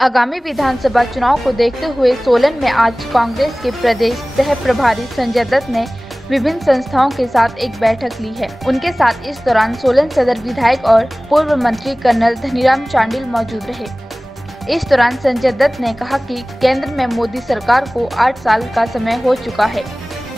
आगामी विधानसभा चुनाव को देखते हुए सोलन में आज कांग्रेस के प्रदेश सह प्रभारी संजय दत्त ने विभिन्न संस्थाओं के साथ एक बैठक ली है। उनके साथ इस दौरान सोलन सदर विधायक और पूर्व मंत्री कर्नल धनीराम चांडिल मौजूद रहे। इस दौरान संजय दत्त ने कहा कि केंद्र में मोदी सरकार को आठ साल का समय हो चुका है,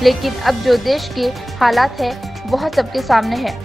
लेकिन अब जो देश के हालात है, वह सबके सामने है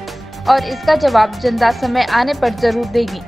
और इसका जवाब जनता समय आने पर ज़रूर देगी।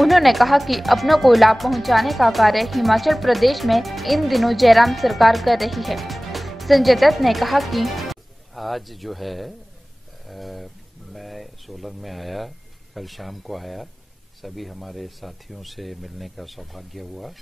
उन्होंने कहा कि अपनों को लाभ पहुँचाने का कार्य हिमाचल प्रदेश में इन दिनों जयराम सरकार कर रही है। संजय दत्त ने कहा कि आज जो है आ, मैं सोलन में आया कल शाम को आया सभी हमारे साथियों से मिलने का सौभाग्य हुआ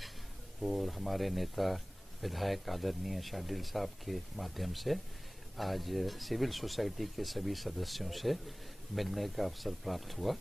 और हमारे नेता विधायक आदरणीय शाडिल साहब के माध्यम से आज सिविल सोसाइटी के सभी सदस्यों से मिलने का अवसर प्राप्त हुआ।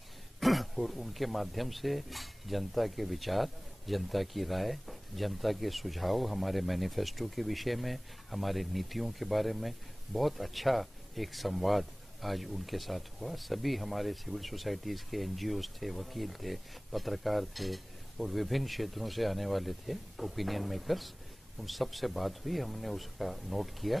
और उनके माध्यम से जनता के विचार, जनता की राय, जनता के सुझाव हमारे मैनिफेस्टो के विषय में, हमारे नीतियों के बारे में बहुत अच्छा एक संवाद आज उनके साथ हुआ। सभी हमारे सिविल सोसाइटीज़ के एन थे, वकील थे, पत्रकार थे और विभिन्न क्षेत्रों से आने वाले थे ओपिनियन मेकर्स उन सबसे बात हुई, हमने उसका नोट किया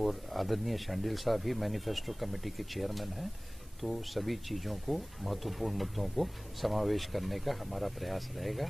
और आदरणीय शांडिल साहब भी मैनिफेस्टो कमेटी के चेयरमैन हैं। तो सभी चीज़ों को, महत्वपूर्ण मुद्दों को समावेश करने का हमारा प्रयास रहेगा।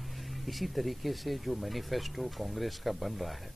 इसी तरीके से जो मैनिफेस्टो कांग्रेस का बन रहा है,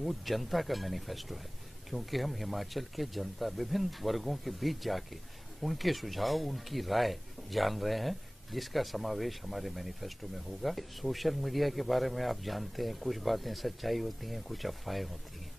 वो जनता का मैनिफेस्टो है, क्योंकि हम हिमाचल के जनता, विभिन्न वर्गों के बीच जाके उनके सुझाव, उनकी राय जान रहे हैं, जिसका समावेश हमारे मैनिफेस्टो में होगा। सोशल मीडिया के बारे में आप जानते हैं, कुछ बातें सच्चाई होती हैं, कुछ अफवाहें होती हैं।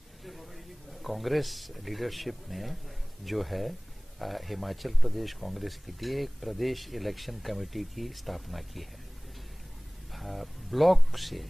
कांग्रेस लीडरशिप ने जो है हिमाचल प्रदेश कांग्रेस के लिए एक प्रदेश इलेक्शन कमेटी की स्थापना की है। ब्लॉक से,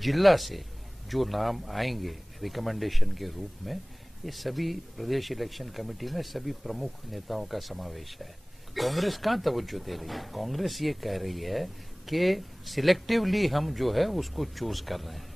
जिला से जो नाम आएँगे रिकमेंडेशन के रूप में, ये सभी प्रदेश इलेक्शन कमेटी में सभी प्रमुख नेताओं का समावेश है। कांग्रेस कहाँ तवज्जो दे रही है? कांग्रेस ये कह रही है कि सिलेक्टिवली हम जो है उसको चूज़ कर रहे हैं।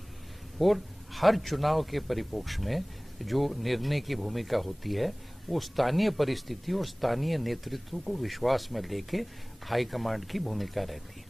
और हर चुनाव के परिपोक्ष में जो निर्णय की भूमिका होती है वो स्थानीय परिस्थिति और स्थानीय नेतृत्व को विश्वास में लेके हाईकमांड की भूमिका रहती है।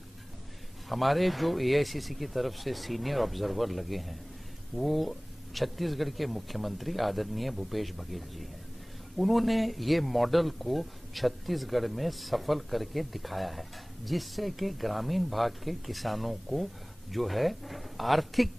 हमारे जो एआईसीसी की तरफ़ से सीनियर ऑब्जर्वर लगे हैं, वो छत्तीसगढ़ के मुख्यमंत्री आदरणीय भूपेश बघेल जी हैं। उन्होंने ये मॉडल को छत्तीसगढ़ में सफल करके दिखाया है, जिससे कि ग्रामीण भाग के किसानों को जो है आर्थिक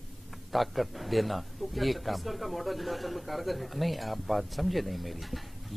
ताकत देना तो ये काम। का मॉडल हिमाचल में कारगर है? नहीं आप बात समझे नहीं मेरी।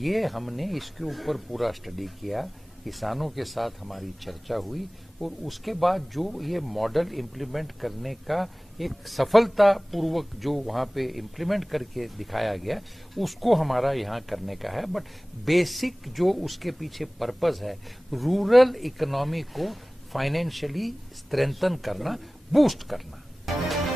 ये हमने इसके ऊपर पूरा स्टडी किया किसानों के साथ हमारी चर्चा हुई और उसके बाद जो ये मॉडल इम्प्लीमेंट करने का एक सफलता पूर्वक जो वहाँ पे इम्प्लीमेंट करके दिखाया गया उसको हमारा यहाँ करने का है। बट बेसिक जो उसके पीछे पर्पज है रूरल इकोनॉमी को फाइनेंशियली स्ट्रेंथन करना बूस्ट करना।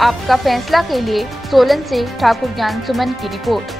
आपका फैसला के लिए सोलन से ठाकुर ज्ञान सुमन की रिपोर्ट।